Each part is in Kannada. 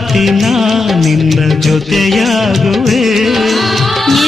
ರಾತಿ ನಾ ನಿನ್ನ ಜೊತೆಯಾಗುವೆ.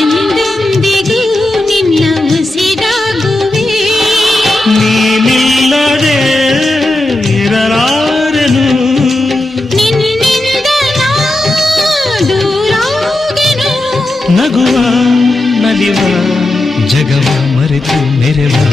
ಎಂದೆಂದಿಗೂ ನಿನ್ನ ಉಸಿರಾಗುವೆ. ನೀನಿಲ್ಲದೆ ಇರಲಾರೆನು. ನಿನ್ನಿಂದ ನಗುವ ನಲಿವ ಜಗವ ಮರೆತು ಮೆರೆವ.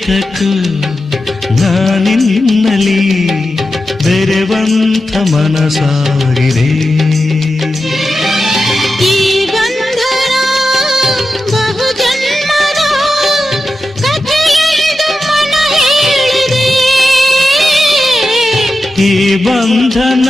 ಹಿಂದೆ ತಕು ನಾನಿನ್ನಲಿ ಬೆರೆವಂತ ಮನಸಾಗಿದೆ ಈ ಬಂಧನ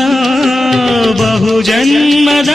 ಬಹುಜನ್ಮದ